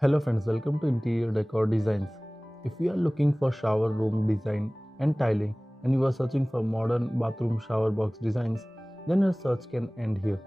Hello friends, welcome to Interior Decor Designs. If you are looking for shower room design and tiling and you are searching for modern bathroom shower box designs, then your search can end here.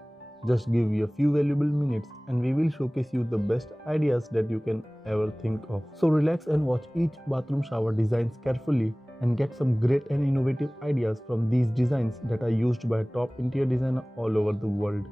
Just give you a few valuable minutes and we will showcase you the best ideas that you can ever think of. So relax and watch each bathroom shower designs carefully and get some great and innovative ideas from these designs that are used by top interior designer all over the world.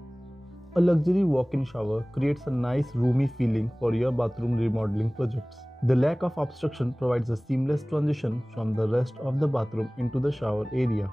A luxury walk-in shower creates a nice roomy feeling for your bathroom remodeling projects. The lack of obstruction provides a seamless transition from the rest of the bathroom into the shower area.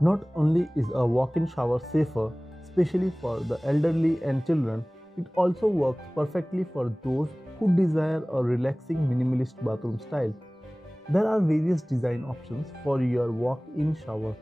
Not only is a walk-in shower safer, especially for the elderly and children, it also works perfectly for those who desire a relaxing minimalist bathroom style. There are various design options for your walk-in shower.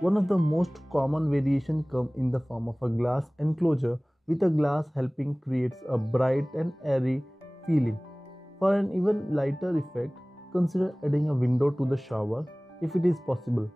One of the most common variation come in the form of a glass enclosure with a glass helping creates a bright and airy feeling. For an even lighter effect, consider adding a window to the shower if it is possible.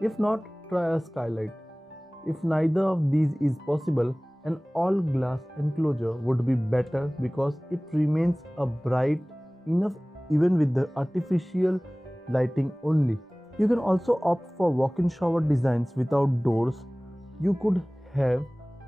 If not, try a skylight. If neither of these is possible, an all glass enclosure would be better because it remains a bright enough even with the artificial lighting only. You can also opt for walk-in shower designs without doors. You could have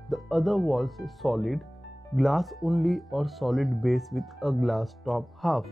the other walls solid, glass only or solid base with a glass top half.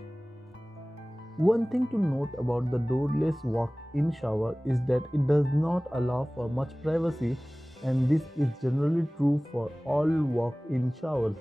One thing to note about the doorless walk-in shower is that it does not allow for much privacy and this is generally true for all walk-in showers.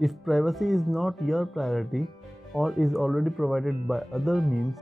If privacy is not your priority, or is already provided by other means,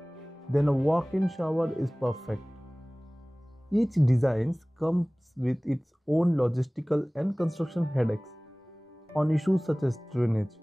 then a walk-in shower is perfect. Each design comes with its own logistical and construction headaches on issues such as drainage.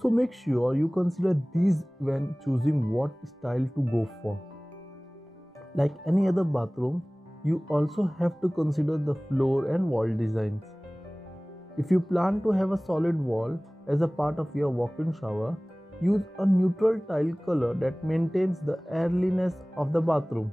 So make sure you consider these when choosing what style to go for. Like any other bathroom, you also have to consider the floor and wall designs. If you plan to have a solid wall, as a part of your walk-in shower, use a neutral tile color that maintains the airiness of the bathroom.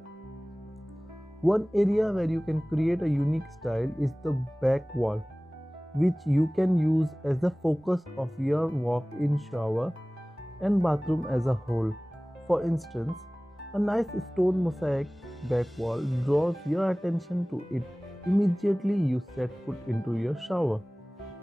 One area where you can create a unique style is the back wall, which you can use as the focus of your walk-in shower and bathroom as a whole. For instance, a nice stone mosaic back wall draws your attention to it immediately you set foot into your shower.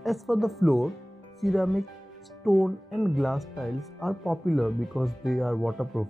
As for the floor, ceramic, stone, and glass tiles are popular because they are waterproof.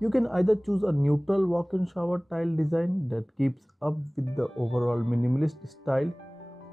You can either choose a neutral walk in shower tile design that keeps up with the overall minimalist style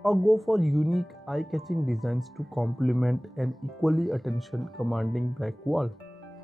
or go for unique eye catching designs to complement an equally attention commanding back wall.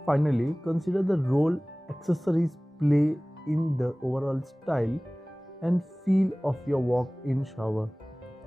Finally, consider the role accessories play in the overall style and feel of your walk in shower.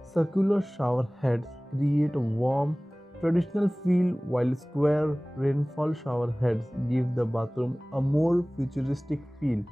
Circular shower heads create a warm, traditional feel while square rainfall shower heads give the bathroom a more futuristic feel.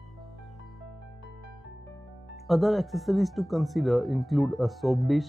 Other accessories to consider include a soap dish,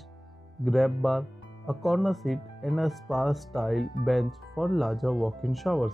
grab bar, a corner seat, and a spa style bench for larger walk in showers.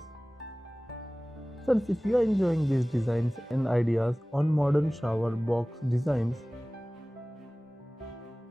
Friends, if you are enjoying these designs and ideas on modern shower box designs,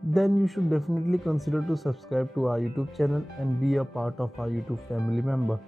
then you should definitely consider to subscribe to our YouTube channel and be a part of our YouTube family member.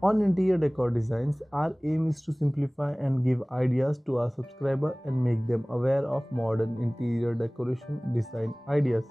On interior decor designs, our aim is to simplify and give ideas to our subscriber and make them aware of modern interior decoration design ideas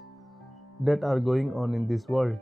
that are going on in this world.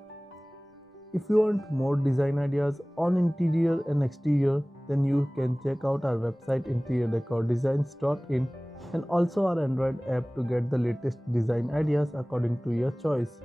If you want more design ideas on interior and exterior, then you can check out our website interiordecordesigns.in and also our Android app to get the latest design ideas according to your choice.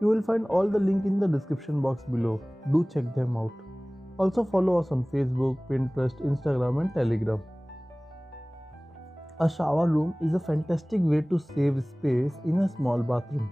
You will find all the link in the description box below. Do check them out. Also follow us on Facebook, Pinterest, Instagram and Telegram. A shower room is a fantastic way to save space in a small bathroom.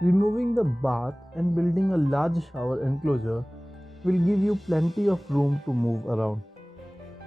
Removing the bath and building a large shower enclosure will give you plenty of room to move around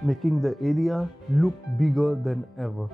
making the area look bigger than ever.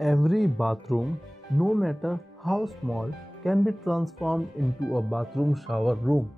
Every bathroom, no matter how small, can be transformed into a bathroom shower room.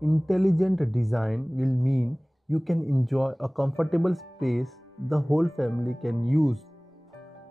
Intelligent design will mean you can enjoy a comfortable space the whole family can use.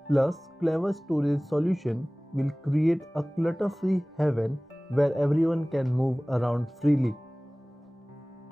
Plus, clever storage solution will create a clutter-free heaven where everyone can move around freely.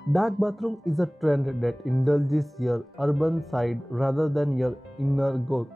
Dark bathroom is a trend that indulges your urban side rather than your inner goth.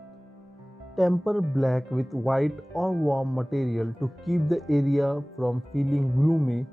Temper black with white or warm material to keep the area from feeling gloomy.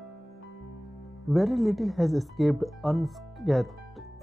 Very little has escaped unscathed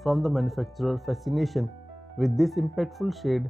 from the manufacturer fascination with this impactful shade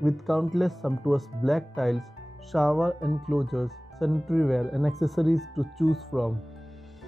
with countless sumptuous black tiles, shower enclosures, sanitary ware and accessories to choose from.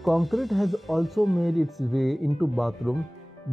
Concrete has also made its way into bathroom,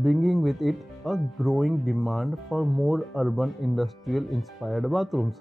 bringing with it a growing demand for more urban industrial inspired bathrooms.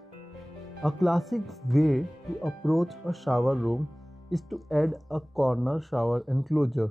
A classic way to approach a shower room is to add a corner shower enclosure.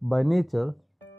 By nature,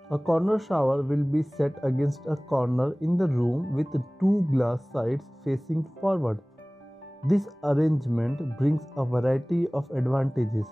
a corner shower will be set against a corner in the room with two glass sides facing forward. This arrangement brings a variety of advantages.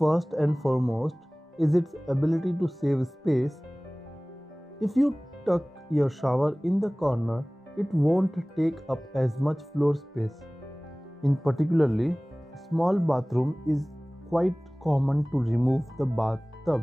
First and foremost is its ability to save space. If you tuck your shower in the corner, it won't take up as much floor space. In particularly, small bathroom is quite common to remove the bathtub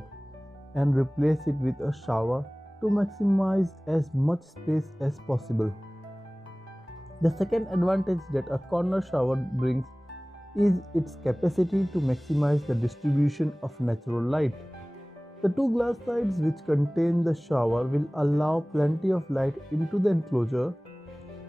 and replace it with a shower to maximize as much space as possible. The second advantage that a corner shower brings is its capacity to maximize the distribution of natural light. The two glass sides which contain the shower will allow plenty of light into the enclosure.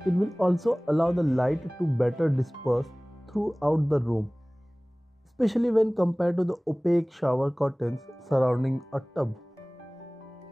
It will also allow the light to better disperse throughout the room, especially when compared to the opaque shower curtains surrounding a tub.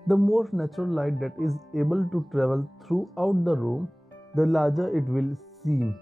The more natural light that is able to travel throughout the room, the larger it will seem.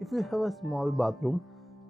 If you have a small bathroom,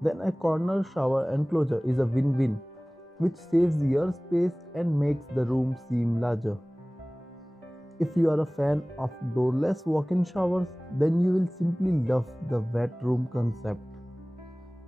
then a corner shower enclosure is a win win, which saves your space and makes the room seem larger. If you are a fan of doorless walk in showers, then you will simply love the wet room concept.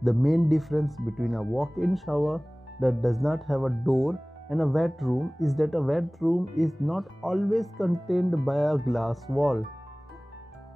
The main difference between a walk in shower that does not have a door and a wet room is that a wet room is not always contained by a glass wall.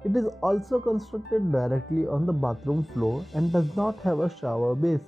It is also constructed directly on the bathroom floor and does not have a shower base.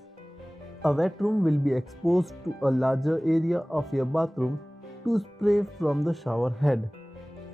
A wet room will be exposed to a larger area of your bathroom to spray from the shower head.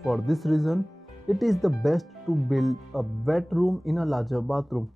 For this reason, it is the best to build a wet room in a larger bathroom.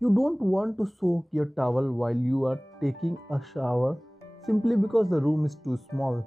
You don't want to soak your towel while you are taking a shower simply because the room is too small.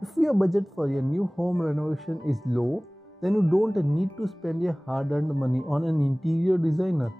If your budget for your new home renovation is low, then you don't need to spend your hard earned money on an interior designer.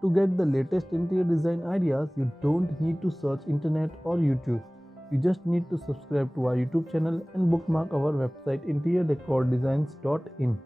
To get the latest interior design ideas, you don't need to search internet or YouTube. You just need to subscribe to our YouTube channel and bookmark our website interiordecordesigns.in.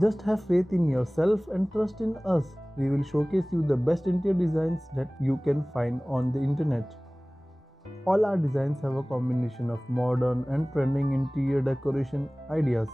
Just have faith in yourself and trust in us. We will showcase you the best interior designs that you can find on the internet. All our designs have a combination of modern and trending interior decoration ideas.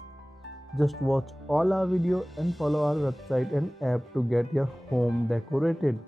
Just watch all our video and follow our website and app to get your home decorated.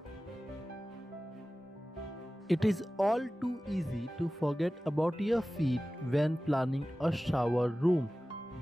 It is all too easy to forget about your feet when planning a shower room,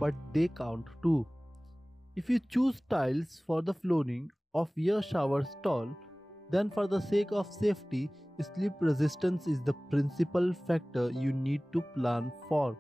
but they count too. If you choose tiles for the flooring of your shower stall, then for the sake of safety, slip resistance is the principal factor you need to plan for.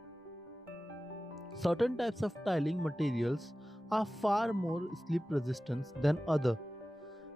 Certain types of tiling materials are far more slip resistant than other.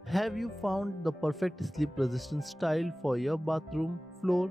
Have you found the perfect slip resistant style for your bathroom floor?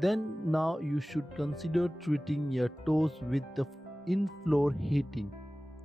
Then now you should consider treating your toes with the in-floor heating.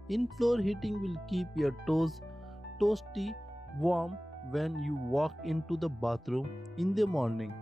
In-floor heating will keep your toes toasty, warm when you walk into the bathroom in the morning.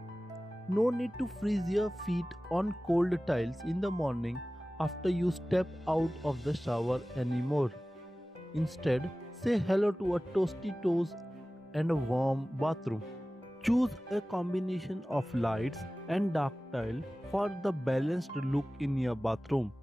No need to freeze your feet on cold tiles in the morning after you step out of the shower anymore. Instead, say hello to a toasty toes and a warm bathroom. Choose a combination of lights and dark tile for the balanced look in your bathroom.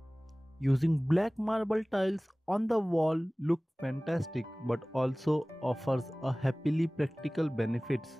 Using black marble tiles on the wall look fantastic but also offers a happily practical benefits.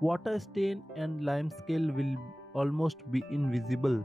Water stain and lime scale will almost be invisible.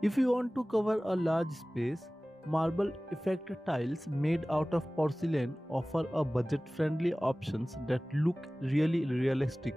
If you want to cover a large space, Marble effect tiles made out of porcelain offer a budget-friendly options that look really realistic.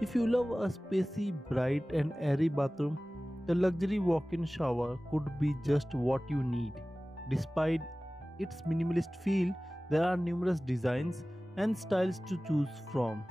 If you love a spacey, bright and airy bathroom, the luxury walk-in shower could be just what you need. Despite its minimalist feel, there are numerous designs and styles to choose from.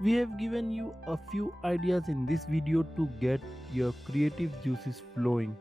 We have given you a few ideas in this video to get your creative juices flowing.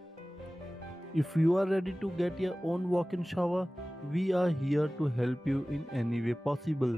If you are ready to get your own walk-in shower, we are here to help you in any way possible.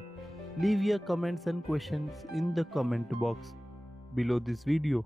Leave your comments and questions in the comment box below this video.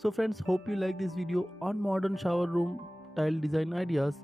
So friends, hope you like this video on modern shower room tile design ideas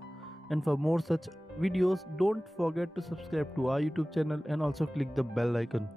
and for more such videos don't forget to subscribe to our youtube channel and also click the bell icon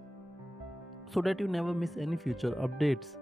so that you never miss any future updates.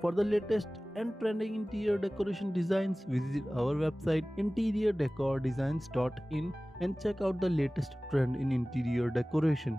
For the latest and trending interior decoration designs, visit our website interiordecordesigns.in and check out the latest trend in interior decoration.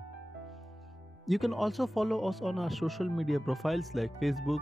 You can also follow us on our social media profiles like Facebook,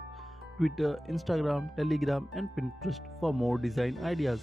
Twitter, Instagram, Telegram, and Pinterest for more design ideas.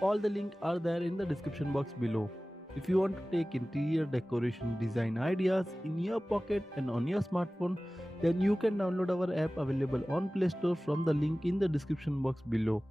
All the links are there in the description box below. If you want to take interior decoration design ideas in your pocket and on your smartphone, then you can download our app available on Play Store from the link in the description box below.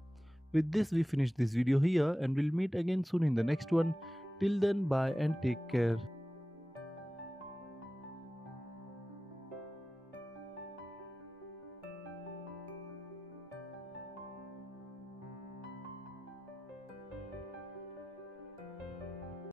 With this, we finish this video here and we'll meet again soon in the next one. Till then, bye and take care.